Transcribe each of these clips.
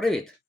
Привіт!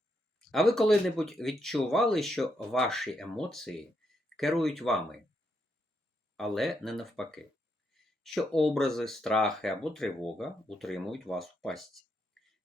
А ви коли-небудь відчували, що ваші емоції керують вами, але не навпаки? Що образи, страхи або тривога утримують вас у пастці?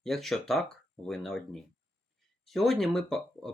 Якщо так, ви не одні. Сьогодні ми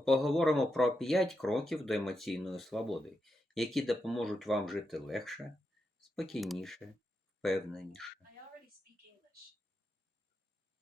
поговоримо про 5 кроків до емоційної свободи, які допоможуть вам жити легше, спокійніше, впевненіше.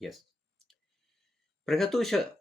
Yes. Приготуйся,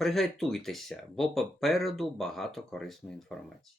приготуйтеся, бо попереду багато корисної інформації.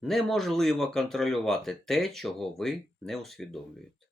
Неможливо контролювати те, чого ви не усвідомлюєте.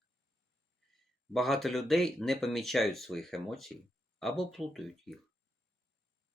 Багато людей не помічають своїх емоцій або плутають їх.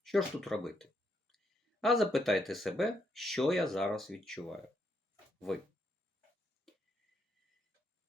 Що ж тут робити? А запитайте себе, що я зараз відчуваю. Ви.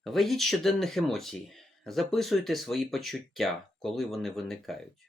Ведіть щоденних емоцій. Записуйте свої почуття, коли вони виникають.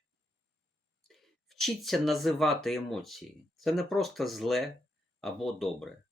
Вчіться називати емоції. Це не просто зле або добре,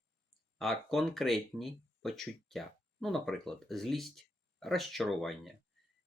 а конкретні почуття. Ну, наприклад, злість, розчарування,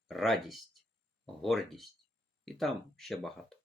радість, гордість і там ще багато.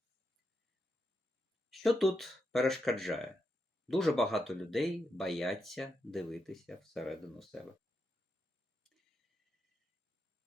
Що тут перешкоджає? Дуже багато людей бояться дивитися всередину себе.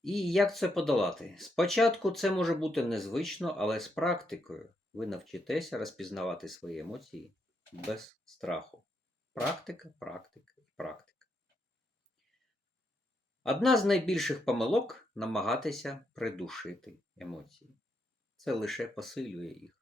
І як це подолати? Спочатку це може бути незвично, але з практикою ви навчитеся розпізнавати свої емоції без страху. Практика, практика і практика. Одна з найбільших помилок намагатися придушити емоції. Це лише посилює їх.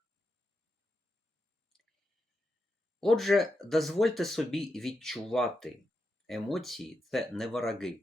Отже, дозвольте собі відчувати емоції це не вороги,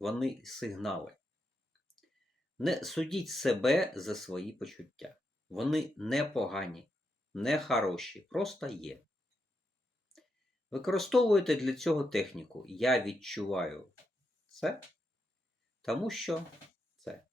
вони сигнали. Не судіть себе за свої почуття. Вони не погані, не хороші, просто є. Використовуйте для цього техніку Я відчуваю це, тому що це.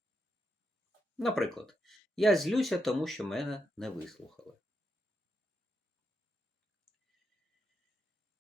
Наприклад, я злюся, тому що мене не вислухали.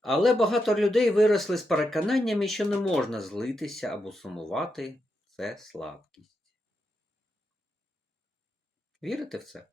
Але багато людей виросли з переконаннями, що не можна злитися або сумувати це слабкість. Вірите в це?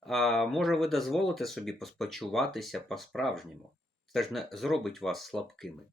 А може ви дозволите собі поспочуватися по-справжньому? Це ж не зробить вас слабкими,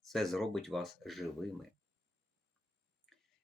це зробить вас живими.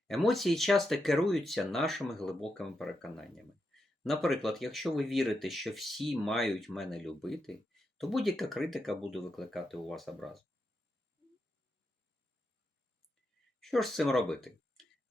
Емоції часто керуються нашими глибокими переконаннями. Наприклад, якщо ви вірите, що всі мають мене любити, то будь-яка критика буде викликати у вас образу. Що ж з цим робити?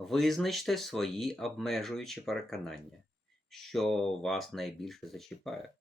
Визначте свої обмежуючі переконання, що вас найбільше зачіпає.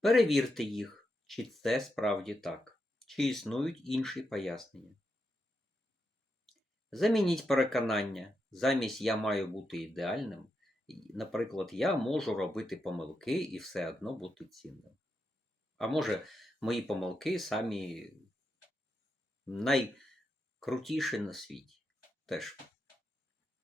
Перевірте їх, чи це справді так, чи існують інші пояснення. Замініть переконання. Замість я маю бути ідеальним. Наприклад, я можу робити помилки і все одно бути цінним. А може, мої помилки самі найкрутіші на світі. Теж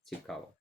цікаво.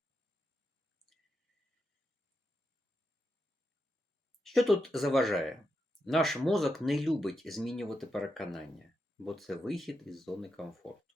Що тут заважає? Наш мозок не любить змінювати переконання, бо це вихід із зони комфорту.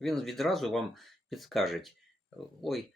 Він відразу вам підскаже: ой,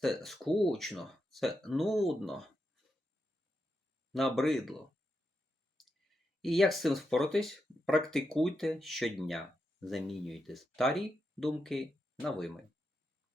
це скучно, це нудно, набридло. І як з цим впоратись? Практикуйте щодня. Замінюйте старі думки новими.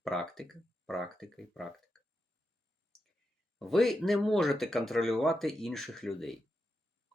Практика, практика і практика. Ви не можете контролювати інших людей,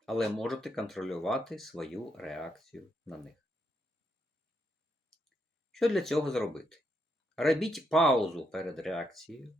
але можете контролювати свою реакцію на них. Що для цього зробити? Робіть паузу перед реакцією.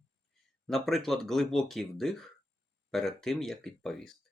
Наприклад, глибокий вдих перед тим, як відповісти.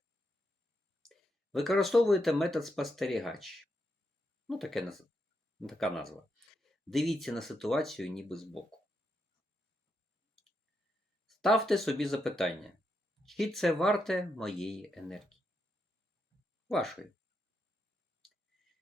Використовуєте метод спостерігач. Ну, таке, така назва. Дивіться на ситуацію ніби збоку. Ставте собі запитання, чи це варте моєї енергії? Вашої.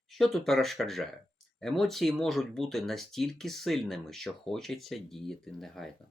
Що тут перешкоджає? Емоції можуть бути настільки сильними, що хочеться діяти негайно.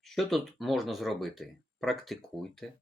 Що тут можна зробити? Практикуйте.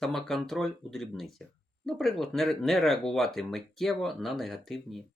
Самоконтроль у дрібницях. Наприклад, не реагувати миттєво на негативні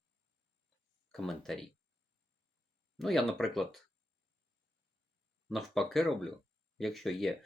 коментарі. Ну, я, наприклад, навпаки роблю. Якщо є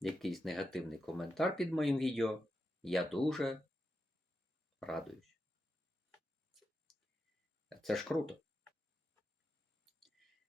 якийсь негативний коментар під моїм відео, я дуже радуюсь. Це ж круто.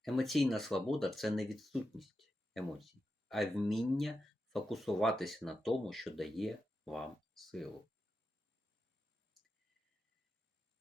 Емоційна свобода це не відсутність емоцій, а вміння фокусуватися на тому, що дає вам силу.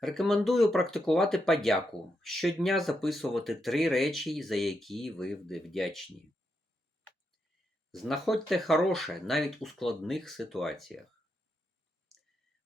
Рекомендую практикувати подяку. Щодня записувати три речі, за які ви вдячні. Знаходьте хороше навіть у складних ситуаціях.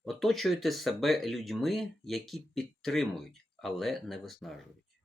Оточуйте себе людьми, які підтримують, але не виснажують.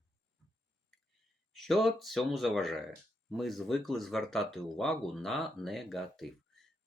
Що цьому заважає? Ми звикли звертати увагу на негатив,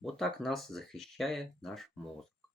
бо так нас захищає наш мозок.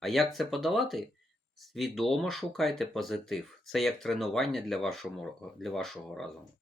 А як це подолати? Свідомо шукайте позитив. Це як тренування для вашого, для вашого розуму.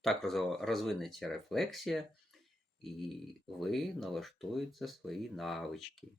Так розвинеться рефлексія, і ви налаштуєте свої навички.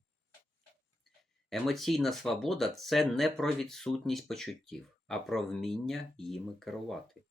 Емоційна свобода це не про відсутність почуттів, а про вміння їми керувати.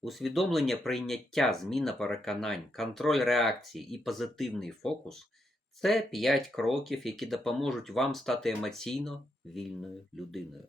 Усвідомлення прийняття, зміна переконань, контроль реакції і позитивний фокус це 5 кроків, які допоможуть вам стати емоційно вільною людиною.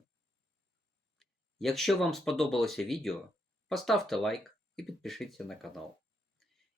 Якщо вам сподобалося відео, поставте лайк і підпишіться на канал.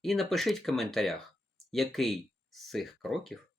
І напишіть в коментарях, який з цих кроків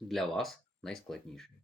для вас найскладніший.